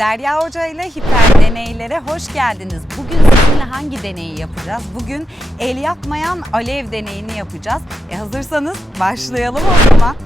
Derya Hoca ile hiper deneylere hoş geldiniz. Bugün sizinle hangi deneyi yapacağız? Bugün el yakmayan alev deneyini yapacağız. E hazırsanız başlayalım o zaman.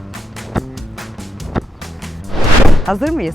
Hazır mıyız?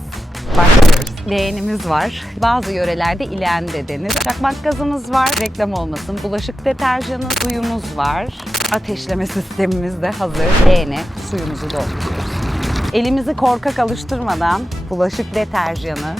Başlıyoruz. Leğenimiz var. Bazı yörelerde ileğen de denir. Çakmak gazımız var. Reklam olmasın. Bulaşık deterjanı, suyumuz var. Ateşleme sistemimiz de hazır. Leğene suyumuzu dolduruyoruz. Elimizi korkak alıştırmadan bulaşık deterjanı.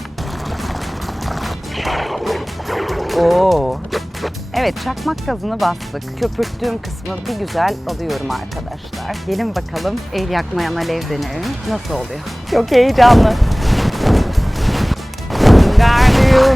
Oo. Evet çakmak gazını bastık. Köpürttüğüm kısmı bir güzel alıyorum arkadaşlar. Gelin bakalım el yakmayan alev deneyelim. Nasıl oluyor? Çok heyecanlı.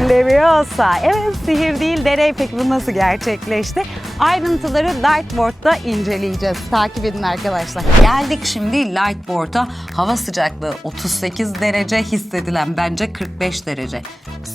Leviosa. Evet sihir değil deney peki bu nasıl gerçekleşti? Ayrıntıları Lightboard'da inceleyeceğiz. Takip edin arkadaşlar. Geldik şimdi Lightboard'a. Hava sıcaklığı 38 derece hissedilen bence 45 derece.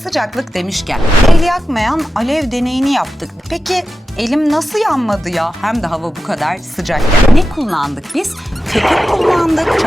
Sıcaklık demişken el yakmayan alev deneyini yaptık. Peki elim nasıl yanmadı ya? Hem de hava bu kadar sıcakken. Ne kullandık biz? Köpük kullandık,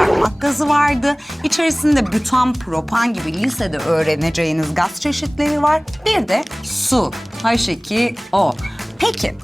gazı vardı. İçerisinde butan, propan gibi lisede öğreneceğiniz gaz çeşitleri var. Bir de su. H2O. Peki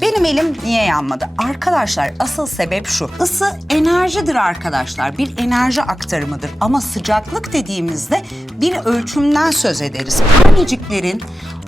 benim elim niye yanmadı? Arkadaşlar asıl sebep şu. Isı enerjidir arkadaşlar. Bir enerji aktarımıdır. Ama sıcaklık dediğimizde bir ölçümden söz ederiz. Taneciklerin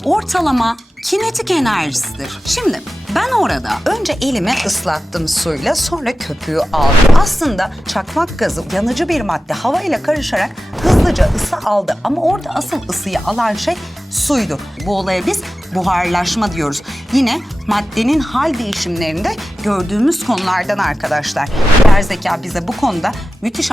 ortalama kinetik enerjisidir. Şimdi ben orada önce elimi ıslattım suyla sonra köpüğü aldım. Aslında çakmak gazı yanıcı bir madde hava ile karışarak hızlıca ısı aldı. Ama orada asıl ısıyı alan şey suydu. Bu olaya biz buharlaşma diyoruz. Yine maddenin hal değişimlerinde gördüğümüz konulardan arkadaşlar. Her zeka bize bu konuda müthiş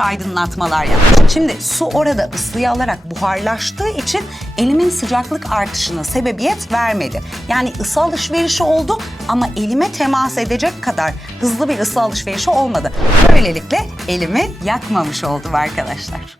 aydınlatmalar yapmış. Şimdi su orada ısıyı alarak buharlaştığı için elimin sıcaklık artışına sebebiyet vermedi. Yani ısı alışverişi oldu ama elime temas edecek kadar hızlı bir ısı alışverişi olmadı. Böylelikle elimi yakmamış oldum arkadaşlar.